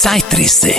Zeitrisse.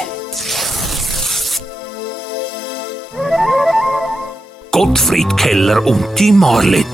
Gottfried Keller und die Marlet.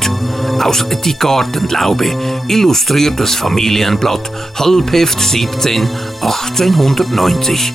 Aus Die Gartenlaube, illustriertes Familienblatt, Halbheft 17, 1890.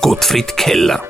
Gottfried Keller.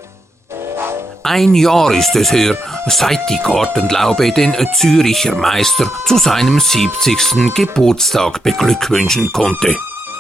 Ein Jahr ist es her, seit die Gartenlaube den Züricher Meister zu seinem 70. Geburtstag beglückwünschen konnte.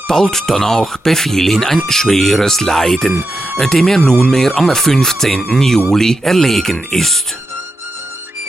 Bald danach befiel ihn ein schweres Leiden, dem er nunmehr am 15. Juli erlegen ist.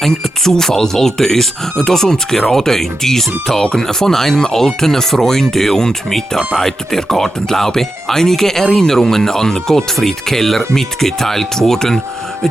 Ein Zufall wollte es, dass uns gerade in diesen Tagen von einem alten Freunde und Mitarbeiter der Gartenlaube einige Erinnerungen an Gottfried Keller mitgeteilt wurden,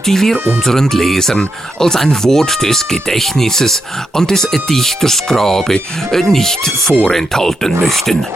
die wir unseren Lesern als ein Wort des Gedächtnisses an des Dichters Grabe nicht vorenthalten möchten.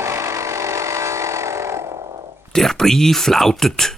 Der Brief lautet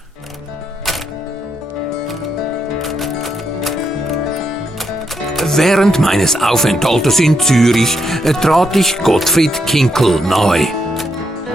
Während meines Aufenthaltes in Zürich äh, trat ich Gottfried Kinkel nahe.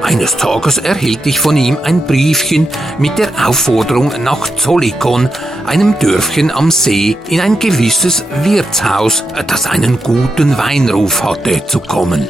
Eines Tages erhielt ich von ihm ein Briefchen mit der Aufforderung nach Zollikon, einem Dörfchen am See, in ein gewisses Wirtshaus, äh, das einen guten Weinruf hatte, zu kommen.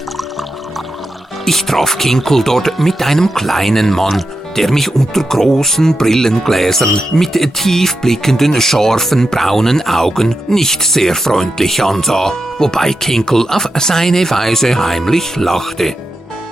Ich traf Kinkel dort mit einem kleinen Mann, der mich unter großen Brillengläsern mit tiefblickenden, scharfen, braunen Augen nicht sehr freundlich ansah, wobei Kinkel auf seine Weise heimlich lachte.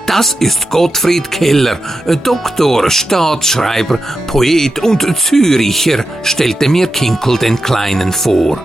Das ist Gottfried Keller, Doktor, Staatsschreiber, Poet und Züricher, stellte mir Kinkel den Kleinen vor.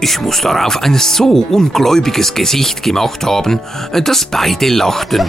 Ich muss darauf ein so ungläubiges Gesicht gemacht haben, dass beide lachten.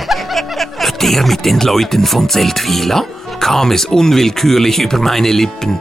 Der mit den Leuten von Seldwyla? Kam es unwillkürlich über meine Lippen.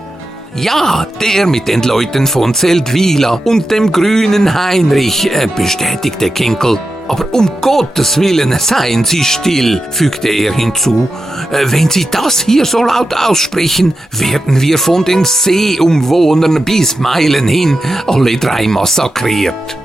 Ja, der mit den Leuten von Seldwyla und dem grünen Heinrich, äh, bestätigte Kinkel. Aber um Gottes Willen, seien Sie still, fügte er hinzu. Äh, wenn Sie das hier so laut aussprechen, werden wir von den Seeumwohnern bis Meilen hin alle drei massakriert.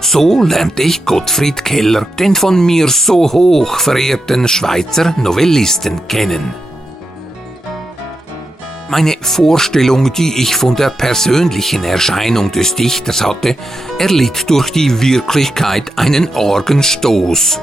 So lernte ich Gottfried Keller, den von mir so hoch verehrten Schweizer Novellisten, kennen. Meine Vorstellung, die ich von der persönlichen Erscheinung des Dichters hatte, erlitt durch die Wirklichkeit einen argen Stoß.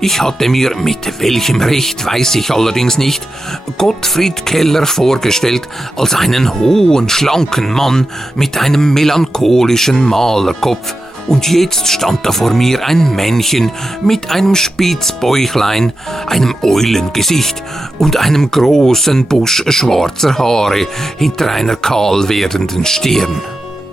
Ich hatte mir, mit welchem Recht weiß ich allerdings nicht, Gottfried Keller vorgestellt als einen hohen, schlanken Mann mit einem melancholischen Malerkopf, und jetzt stand da vor mir ein Männchen mit einem Spitzbäuchlein, einem Eulengesicht und einem großen Busch schwarzer Haare hinter einer kahl werdenden Stirn.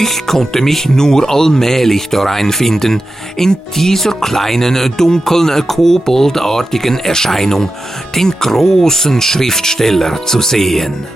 Ich konnte mich nur allmählich dareinfinden, in dieser kleinen, dunkeln, koboldartigen Erscheinung den großen Schriftsteller zu sehen.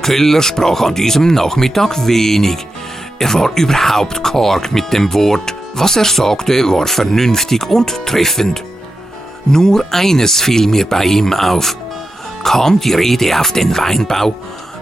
Keller sprach an diesem Nachmittag wenig, er war überhaupt karg mit dem Wort. Was er sagte, war vernünftig und treffend. Nur eines fiel mir bei ihm auf. Kam die Rede auf den Weinbau,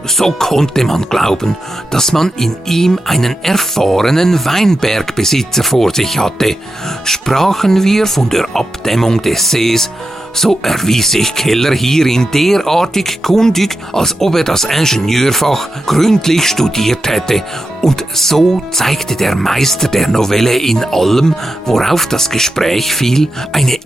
so konnte man glauben, dass man in ihm einen erfahrenen Weinbergbesitzer vor sich hatte. Sprachen wir von der Abdämmung des Sees, so erwies sich Keller hierin derartig kundig, als ob er das Ingenieurfach gründlich studiert hätte, und so zeigte der Meister der Novelle in allem, worauf das Gespräch fiel, eine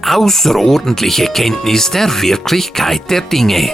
außerordentliche Kenntnis der Wirklichkeit der Dinge.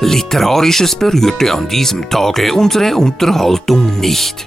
Literarisches berührte an diesem Tage unsere Unterhaltung nicht.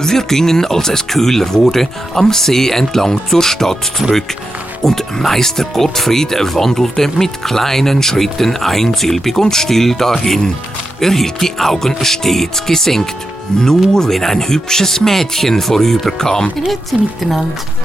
Wir gingen, als es kühler wurde, am See entlang zur Stadt zurück, und Meister Gottfried wandelte mit kleinen Schritten einsilbig und still dahin. Er hielt die Augen stets gesenkt. Nur wenn ein hübsches Mädchen vorüberkam,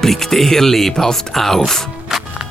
blickte er lebhaft auf.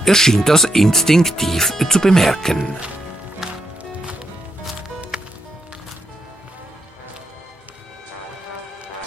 Er schien das instinktiv zu bemerken.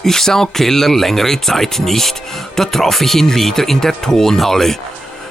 Ich sah Keller längere Zeit nicht, da traf ich ihn wieder in der Tonhalle.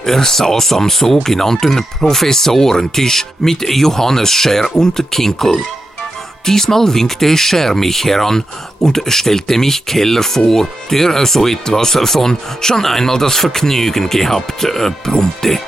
Er saß am sogenannten Professorentisch mit Johannes Scher und Kinkel. Diesmal winkte Scher mich heran und stellte mich Keller vor, der so etwas von schon einmal das Vergnügen gehabt äh, brummte.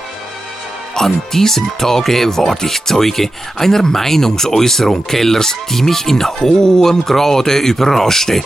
An diesem Tage ward ich Zeuge einer Meinungsäußerung Kellers, die mich in hohem Grade überraschte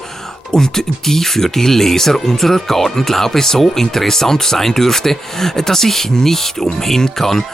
und die für die Leser unserer Gartenglaube so interessant sein dürfte, dass ich nicht umhin kann,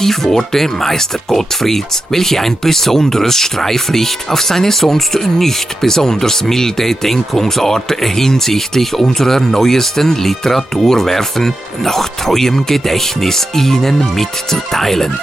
die Worte Meister Gottfrieds, welche ein besonderes Streiflicht auf seine sonst nicht besonders milde Denkungsart hinsichtlich unserer neuesten Literatur werfen, nach treuem Gedächtnis Ihnen mitzuteilen.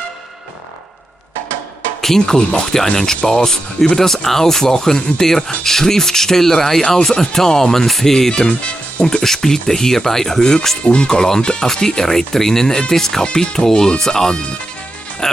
Kinkel machte einen Spaß über das Aufwachen der Schriftstellerei aus Damenfedern und spielte hierbei höchst ungalant auf die Retterinnen des Kapitols an.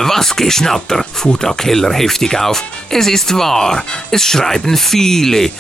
Was Geschnatter, fuhr der Keller heftig auf. Es ist wahr, es schreiben viele,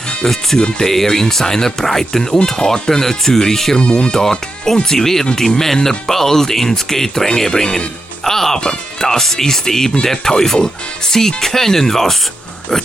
zürnte er in seiner breiten und harten Züricher Mundart, und sie werden die Männer bald ins Gedränge bringen. Aber das ist eben der Teufel. Sie können was.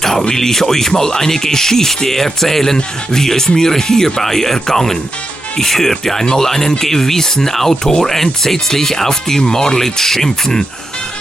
Da will ich euch mal eine Geschichte erzählen, wie es mir hierbei ergangen. Ich hörte einmal einen gewissen Autor entsetzlich auf die Marlit schimpfen.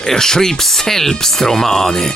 Er schrieb selbst Romane,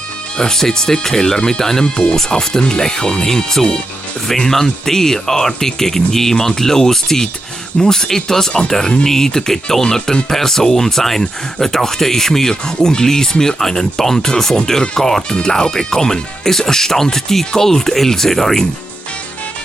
setzte Keller mit einem boshaften Lächeln hinzu. Wenn man derartig gegen jemand loszieht, muss etwas an der niedergedonnerten Person sein, dachte ich mir und ließ mir einen Band von der Gartenlaube kommen. Es stand die Goldelse darin.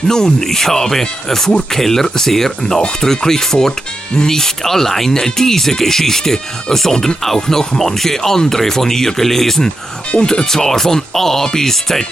Nun, ich habe, fuhr Keller sehr nachdrücklich fort, nicht allein diese Geschichte, sondern auch noch manche andere von ihr gelesen, und zwar von A bis Z.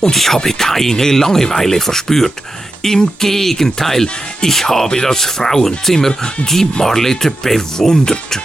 Und ich habe keine Langeweile verspürt. Im Gegenteil, ich habe das Frauenzimmer, die Marlette, bewundert.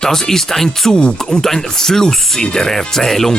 Das ist ein Zug und ein Fluss in der Erzählung,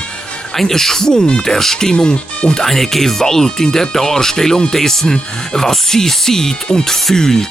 ein Schwung der Stimmung und eine Gewalt in der Darstellung dessen, was sie sieht und fühlt.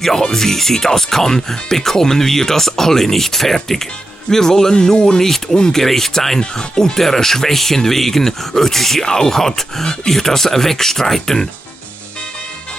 Ja, wie sie das kann, bekommen wir das alle nicht fertig. Wir wollen nur nicht ungerecht sein und der Schwächen wegen, äh, die sie auch hat, ihr das wegstreiten.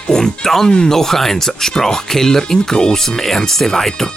Und dann noch eins, sprach Keller in großem Ernste weiter.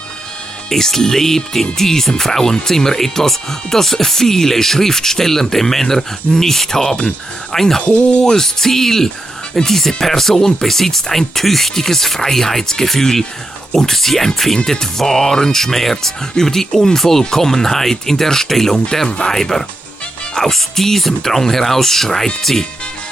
Es lebt in diesem Frauenzimmer etwas, das viele schriftstellende Männer nicht haben. Ein hohes Ziel. Diese Person besitzt ein tüchtiges Freiheitsgefühl und sie empfindet wahren Schmerz über die Unvollkommenheit in der Stellung der Weiber. Aus diesem Drang heraus schreibt sie,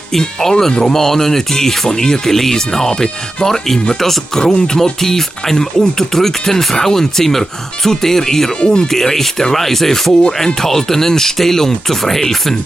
in allen Romanen, die ich von ihr gelesen habe, war immer das Grundmotiv einem unterdrückten Frauenzimmer, zu der ihr ungerechterweise vorenthaltenen Stellung zu verhelfen,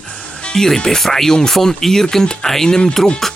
ihre Befreiung von irgendeinem Druck,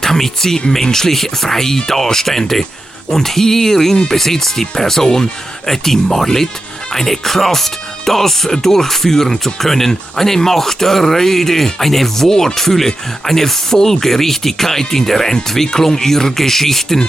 damit sie menschlich frei dastände. Und hierin besitzt die Person, äh, die Marlit, eine Kraft, das durchführen zu können, eine Macht der Rede, eine Wortfülle, eine Folgerichtigkeit in der Entwicklung ihrer Geschichten,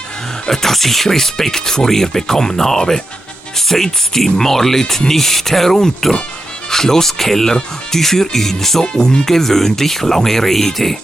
dass ich Respekt vor ihr bekommen habe. Setzt die Marlit nicht herunter, schloss Keller die für ihn so ungewöhnlich lange Rede.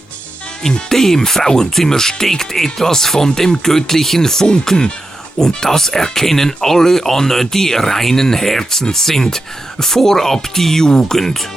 In dem Frauenzimmer steckt etwas von dem göttlichen Funken, und das erkennen alle an, die reinen Herzens sind, vorab die Jugend.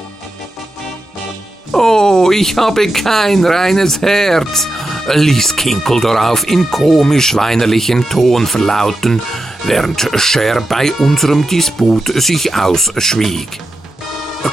Oh, ich habe kein reines Herz, ließ Kinkel darauf in komisch weinerlichem Ton verlauten, während Scher bei unserem Disput sich ausschwieg.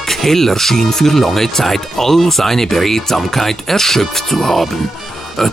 Keller schien für lange Zeit all seine Beredsamkeit erschöpft zu haben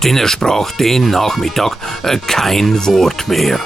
denn er sprach den Nachmittag äh, kein Wort mehr.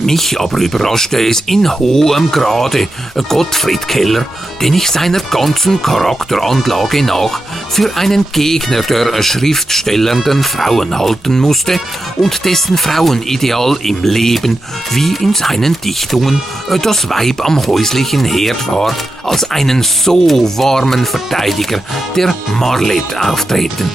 Mich aber überraschte es in hohem Grade Gottfried Keller, den ich seiner ganzen Charakteranlage nach für einen Gegner der schriftstellenden Frauen halten musste und dessen Frauenideal im Leben wie in seinen Dichtungen das Weib am häuslichen Herd war, als einen so warmen Verteidiger der Marlet auftreten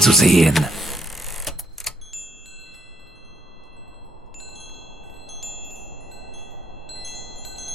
zu sehen.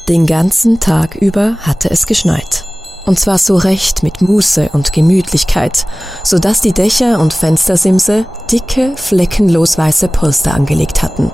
Den ganzen Tag über hatte es geschneit. und zwar so recht mit Muße und Gemütlichkeit, so dass die Dächer und Fenstersimse dicke, fleckenlos weiße Polster angelegt hatten.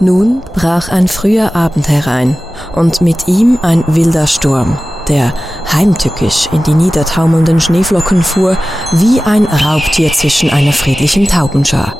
Nun brach ein früher Abend herein und mit ihm ein wilder Sturm, der heimtückisch in die niedertaumelnden Schneeflocken fuhr, wie ein Raubtier zwischen einer friedlichen Taubenschar.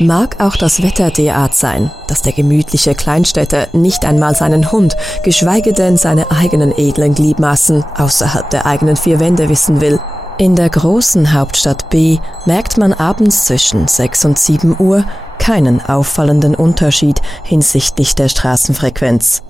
Mag auch das Wetter derart sein, dass der gemütliche Kleinstädter nicht einmal seinen Hund, geschweige denn seine eigenen edlen Gliedmaßen außerhalb der eigenen vier Wände wissen will. In der großen Hauptstadt B merkt man abends zwischen 6 und 7 Uhr keinen auffallenden Unterschied hinsichtlich der Straßenfrequenz.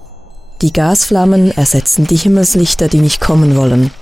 Die Gasflammen ersetzen die Himmelslichter, die nicht kommen wollen.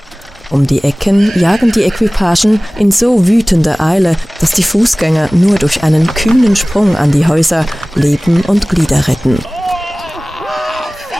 Um die Ecken jagen die Equipagen in so wütender Eile, dass die Fußgänger nur durch einen kühnen Sprung an die Häuser Leben und Glieder retten.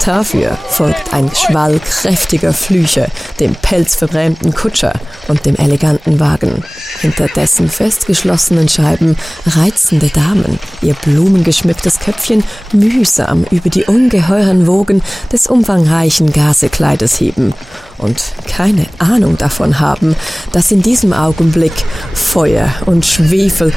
Dafür folgt ein Schwall kräftiger Flüche, dem pelzverbrämten Kutscher und dem eleganten Wagen. Hinter dessen festgeschlossenen Scheiben reizende Damen ihr blumengeschmücktes Köpfchen mühsam über die ungeheuren Wogen des umfangreichen Gasekleides heben und keine Ahnung davon haben, dass in diesem Augenblick Feuer und Schwefel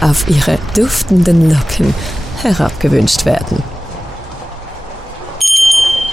auf ihre duftenden Locken herabgewünscht werden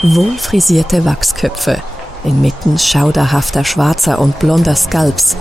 wohlfrisierte Wachsköpfe, inmitten schauderhafter schwarzer und blonder Skalps,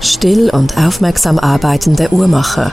still und aufmerksam arbeitende Uhrmacher,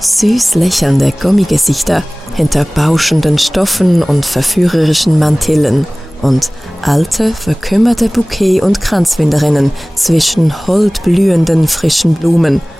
süß lächelnde Gummigesichter hinter bauschenden Stoffen und verführerischen Mantillen und alte, verkümmerte Bouquet- und Kranzwinderinnen zwischen holdblühenden frischen Blumen –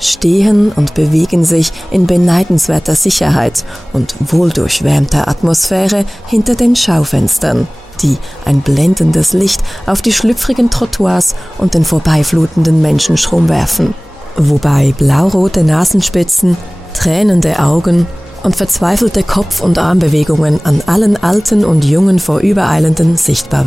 stehen und bewegen sich in beneidenswerter Sicherheit und wohldurchwärmter Atmosphäre hinter den Schaufenstern, die ein blendendes Licht auf die schlüpfrigen Trottoirs und den vorbeiflutenden Menschenstrom werfen, wobei blaurote Nasenspitzen, tränende Augen und verzweifelte Kopf- und Armbewegungen an allen alten und jungen Vorübereilenden sichtbar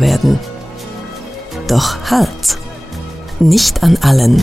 werden. Doch halt! Nicht an allen.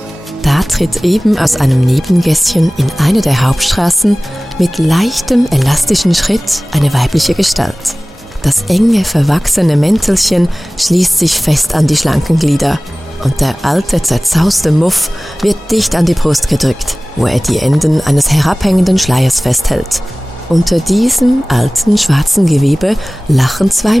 Da tritt eben aus einem Nebengässchen in eine der Hauptstraßen mit leichtem, elastischen Schritt eine weibliche Gestalt. Das enge, verwachsene Mäntelchen schließt sich fest an die schlanken Glieder und der alte, zerzauste Muff wird dicht an die Brust gedrückt, wo er die Enden eines herabhängenden Schleiers festhält. Unter diesem alten, schwarzen Gewebe lachen zwei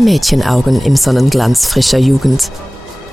Mädchenaugen im Sonnenglanz frischer Jugend.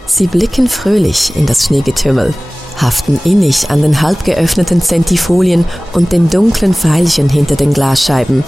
Sie blicken fröhlich in das Schneegetümmel haften innig an den halb geöffneten Zentifolien und den dunklen Pfeilchen hinter den Glasscheiben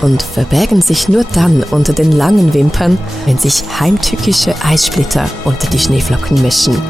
und verbergen sich nur dann unter den langen Wimpern, wenn sich heimtückische Eissplitter unter die Schneeflocken mischen.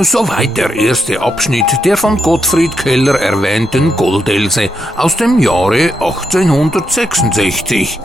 Soweit der erste Abschnitt der von Gottfried Keller erwähnten Goldelse aus dem Jahre 1866,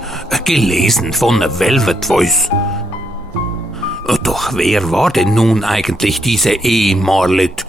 gelesen von Velvet Voice. Doch wer war denn nun eigentlich diese E. Marlet?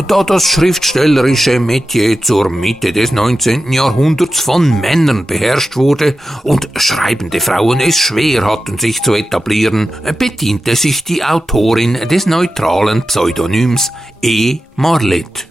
Da das schriftstellerische Metier zur Mitte des 19. Jahrhunderts von Männern beherrscht wurde und schreibende Frauen es schwer hatten, sich zu etablieren, bediente sich die Autorin des neutralen Pseudonyms E. Marlet.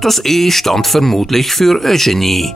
Das E stand vermutlich für Eugenie.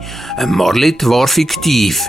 Marlet war fiktiv,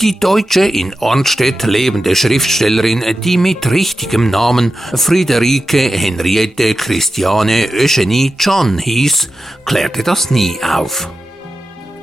die deutsche in Arnstedt lebende Schriftstellerin, die mit richtigem Namen Friederike Henriette Christiane Eugenie John hieß, klärte das nie auf.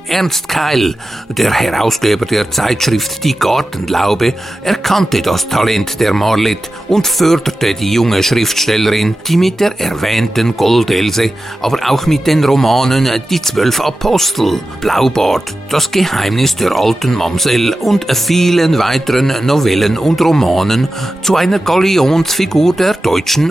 Ernst Keil, der Herausgeber der Zeitschrift Die Gartenlaube, erkannte das Talent der Marlit und förderte die junge Schriftstellerin, die mit der erwähnten Goldelse, aber auch mit den Romanen Die Zwölf Apostel, Blaubart, Das Geheimnis der alten Mamsell und vielen weiteren Novellen und Romanen zu einer Galionsfigur der deutschen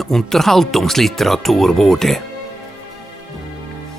Unterhaltungsliteratur wurde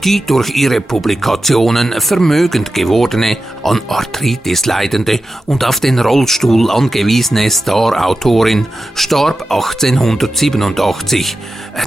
die durch ihre Publikationen vermögend gewordene, an Arthritis leidende und auf den Rollstuhl angewiesene Star-Autorin starb 1887,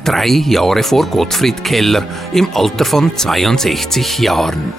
drei Jahre vor Gottfried Keller, im Alter von 62 Jahren.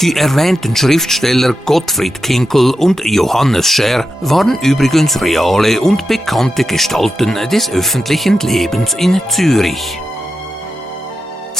Die erwähnten Schriftsteller Gottfried Kinkel und Johannes Scher waren übrigens reale und bekannte Gestalten des öffentlichen Lebens in Zürich.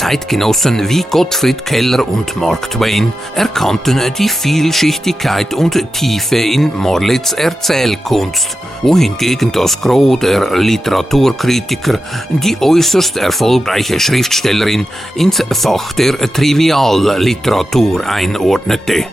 Zeitgenossen wie Gottfried Keller und Mark Twain erkannten die Vielschichtigkeit und Tiefe in Marlets Erzählkunst, wohingegen das Gros der Literaturkritiker die äußerst erfolgreiche Schriftstellerin ins Fach der Trivialliteratur einordnete.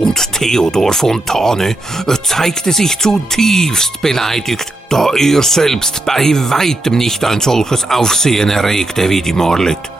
Und Theodor Fontane zeigte sich zutiefst beleidigt da er selbst bei weitem nicht ein solches Aufsehen erregte wie die Marlet.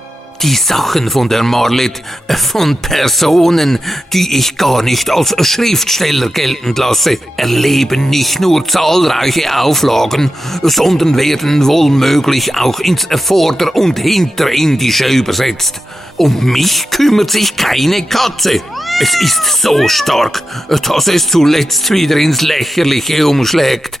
Die Sachen von der Marlet, von Personen, die ich gar nicht als Schriftsteller geltend lasse, erleben nicht nur zahlreiche Auflagen, sondern werden wohlmöglich auch ins Vorder- und Hinterindische übersetzt. Um mich kümmert sich keine Katze. Es ist so stark, dass es zuletzt wieder ins Lächerliche umschlägt.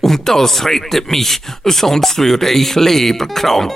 Und das rettet mich, sonst würde ich leberkrank.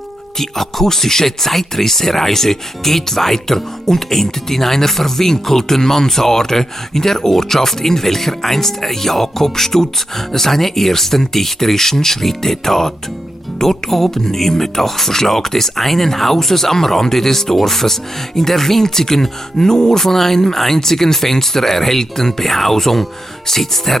Die akustische Zeitrissereise geht weiter und endet in einer verwinkelten Mansarde in der Ortschaft, in welcher einst Jakob Stutz seine ersten dichterischen Schritte tat. Dort oben im Dachverschlag des einen Hauses am Rande des Dorfes, in der winzigen, nur von einem einzigen Fenster erhellten Behausung, sitzt der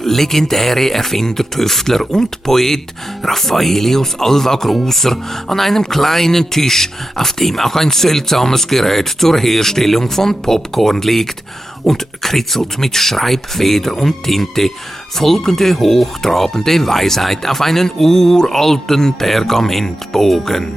legendäre Erfinder, Tüftler und Poet Raffaelius Alva Gruser an einem kleinen Tisch, auf dem auch ein seltsames Gerät zur Herstellung von Popcorn liegt und kritzelt mit Schreibfeder und Tinte folgende hochtrabende Weisheit auf einen uralten Pergamentbogen.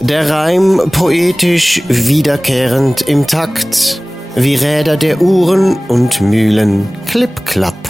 Der Reim poetisch wiederkehrend im Takt, wie Räder der Uhren und Mühlen, klipp-klapp.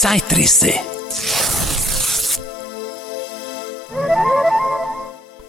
Zeitrisse.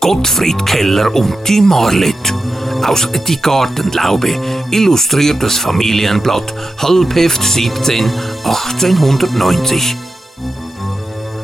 Gottfried Keller und die Marlet. Aus Die Gartenlaube, illustriertes Familienblatt, Halbheft 17, 1890.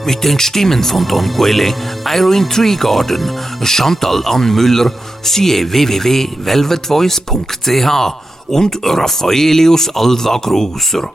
Mit den Stimmen von Don Quelle, Irene Treegarden, Chantal Ann Müller, siehe www.velvetvoice.ch und Raffaelius Alva Gruser.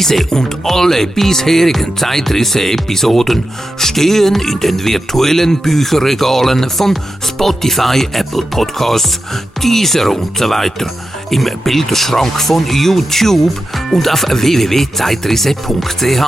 Diese und alle bisherigen Zeitrisse-Episoden stehen in den virtuellen Bücherregalen von Spotify, Apple Podcasts, Deezer und so weiter, im Bilderschrank von YouTube und auf www.zeitrisse.ch.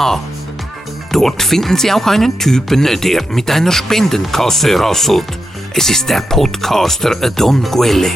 Dort finden Sie auch einen Typen, der mit einer Spendenkasse rasselt. Es ist der Podcaster Don Guelle.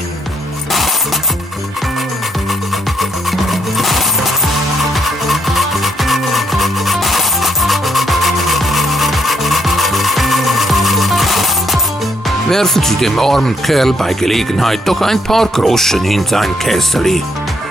Werfen Sie dem armen Kerl bei Gelegenheit doch ein paar Groschen in sein Kesseli.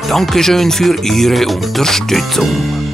Dankeschön für Ihre Unterstützung.